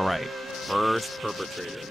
first perpetrator.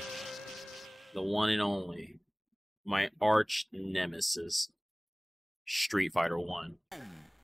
The one and only. My arch nemesis. Street Fighter 1.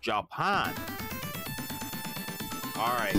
Japan. Alright.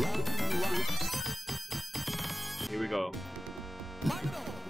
Here we go.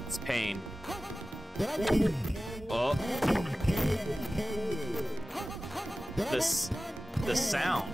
It's pain. Oh. This the sound.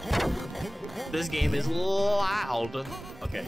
This game is loud. Okay.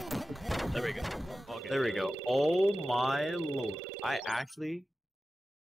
There we go. Okay. There we go. Oh my lord. I actually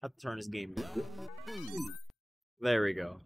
have to turn this game down. There we go.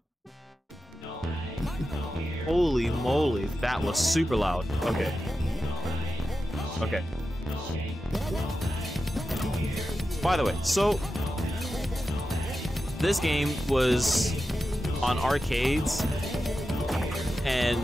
Holy moly, that was super loud. Okay. Okay. By the way, so this game was on arcades and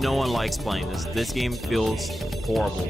no one likes playing this. This game feels horrible.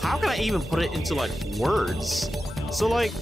How can I even put it into like words? So like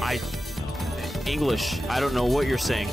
I English, I don't know what you're saying.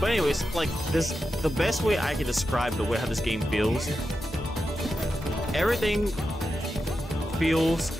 But anyways, like this the best way I can describe the way how this game feels. Everything feels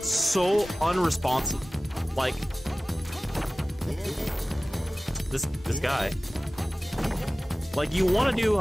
so unresponsive. Like this this guy. Like you want to do.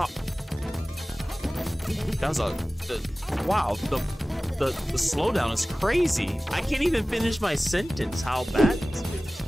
That was a the, wow. The, the the slowdown is crazy. I can't even finish my sentence. How bad this is.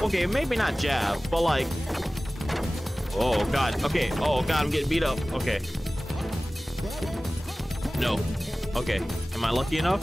Okay, maybe not jab, but like. Oh god. Okay. Oh god, I'm getting beat up. Okay. No. Okay. Am I lucky enough?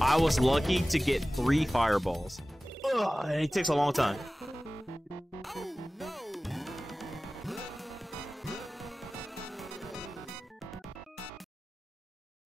I was lucky to get three fireballs. Ugh, it takes a long time.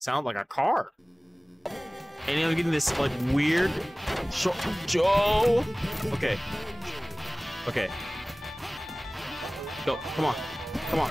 Sound like a car. And I'm getting this like weird short Joe. Okay. Okay. Go. Come on. Come on.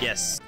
Yes.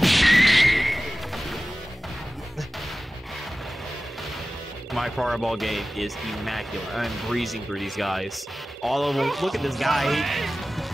My fireball game is immaculate. I'm breezing through these guys. All of them. Look at this guy.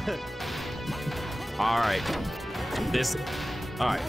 all right. This. All right.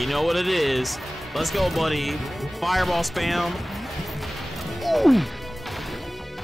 You know what it is. Let's go, buddy. Fireball spam.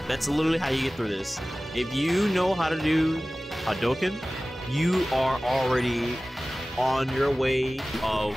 That's literally how you get through this. If you know how to do Hadouken, you are already on your way of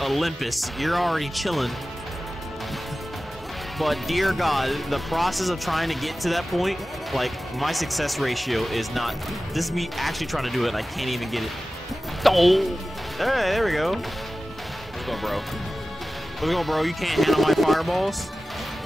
Olympus. You're already chilling. But dear God, the process of trying to get to that point, like my success ratio is not. This is me actually trying to do it. I can't even get it. Oh, hey, there we go. Let's go, bro. Let's go, bro. You can't handle my fireballs.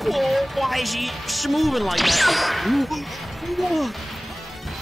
Oh, why is she moving like that?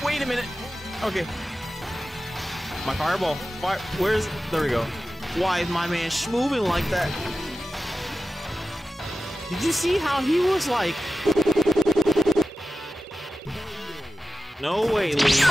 Wait a minute. Okay. My fireball. Fire. Where's? There we go. Why is my man moving like that? Did you see how he was like? No way, Lee.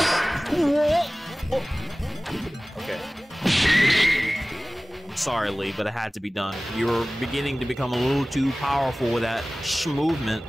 Sorry, Lee, but it had to be done. You were beginning to become a little too powerful with that sh movement.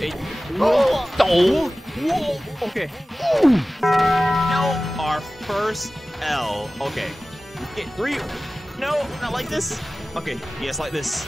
It, oh! Oh! whoa, oh, whoa, okay. No, our first L. Okay. Get three. No, not like this. Okay, yes, like this.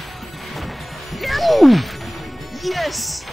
Yes!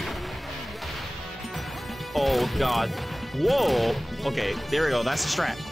Oh, God. Whoa! Okay, there we go. That's the strat.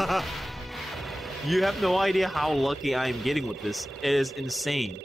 you have no idea how lucky I am getting with this. It is insane.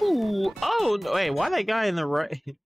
Ooh, oh, no, wait, why that guy in the right?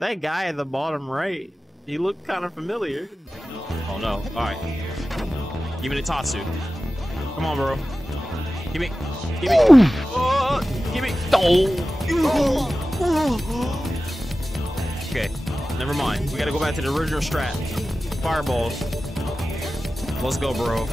That guy at the bottom right, he looked kind of familiar. Oh no, alright. Give me the Tatsu. Come on, bro. Give me, give me, oh, oh give me, oh. Okay, never mind. We gotta go back to the original strat. Fireballs. Let's go, bro.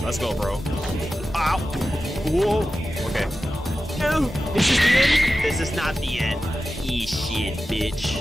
Let's go, bro. Ow. Whoa. Okay. No. This is the end. This is not the end. E shit, bitch.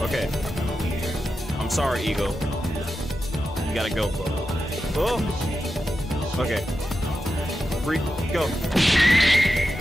Okay. I'm sorry, Ego. You gotta go. Oh! Okay. Three, go.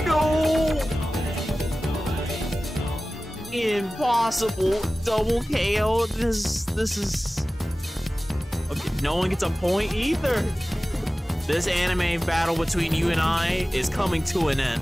No! Impossible double KO. This, this is... Okay, no one gets a point either. This anime battle between you and I is coming to an end.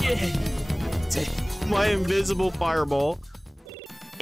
Yeah. My invisible fireball.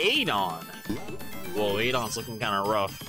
Adon. Whoa, Adon's looking kind of rough.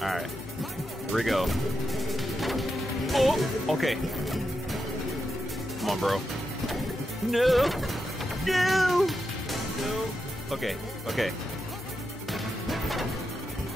Alright. Here we go. Oh! Okay. Come on, bro. No! No! No! Okay, okay.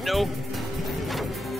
No!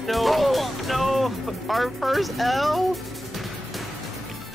No! No! Our first L?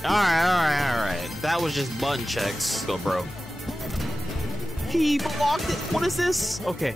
Alright, alright, alright. That was just button checks. Go, bro. He blocked it. What is this? Okay.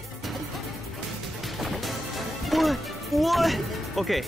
What? What? Okay.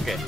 Okay.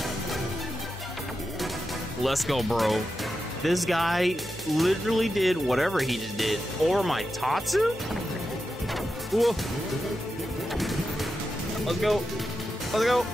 Let's go, bro. This guy literally did whatever he just did. Or my Tatsu? Whoa. Let's go. Let's go.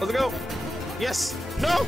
Let's go. Yes. No.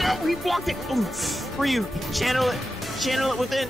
No, he blocked it. Ooh. For you. Channel it. Channel it within.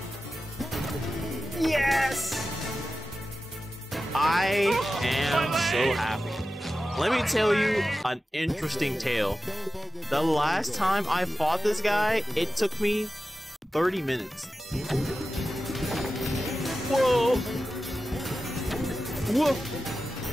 Yes. I oh, am so happy. Let me tell you an interesting tale. The last time I fought this guy, it took me 30 minutes. Whoa! Whoa!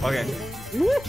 Okay. Whoa!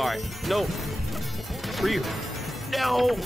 Alright, no. For you. No!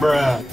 Bruh.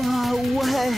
Oh, what?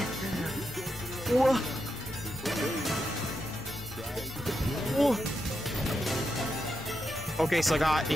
Okay, Sagat.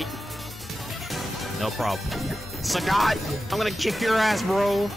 No problem. Sagat, I'm gonna kick your ass, bro.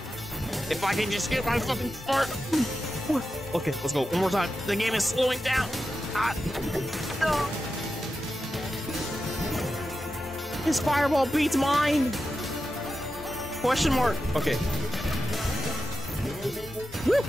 If I can just get my fucking fart. Okay, let's go. One more time. The game is slowing down. Ah. No. His fireball beats mine. Question mark. Okay. Woo.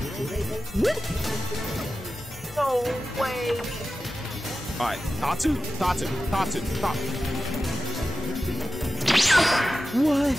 Woo. No way. All right, Tatsu, Tatsu, Tatsu, Tatsu. What?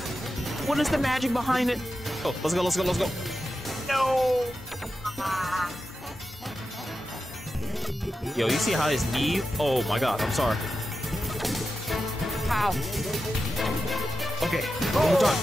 What is the magic behind it? Oh, let's go, let's go, let's go. No. Yo, you see how his knee? Oh my god, I'm sorry. How? Okay, one more time.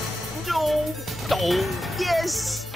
No. Oh, yes.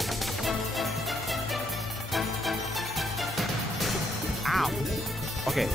Okay.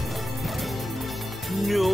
No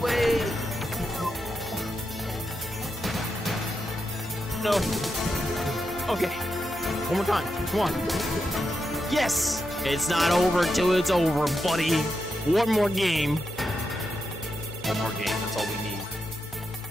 way. No. Okay. One more time. Come on. Yes. It's not over till it's over, buddy. One more game. One more game. That's all we need.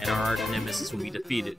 And our arch nemesis will be defeated.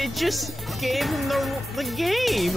It just gave him the, the game.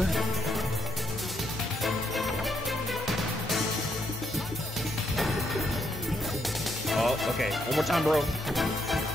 Oh, okay. One more time, bro.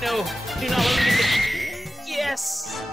No, do not let me get the... Yes!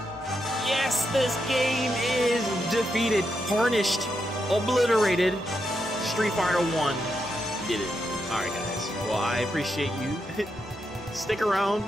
Yes, this game is defeated, tarnished, obliterated. Street Fighter 1 did it. Alright, guys. Well, I appreciate you. Stick around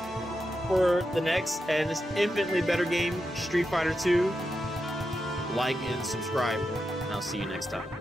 for the next and this infinitely better game, Street Fighter 2. Like and subscribe, and I'll see you next time.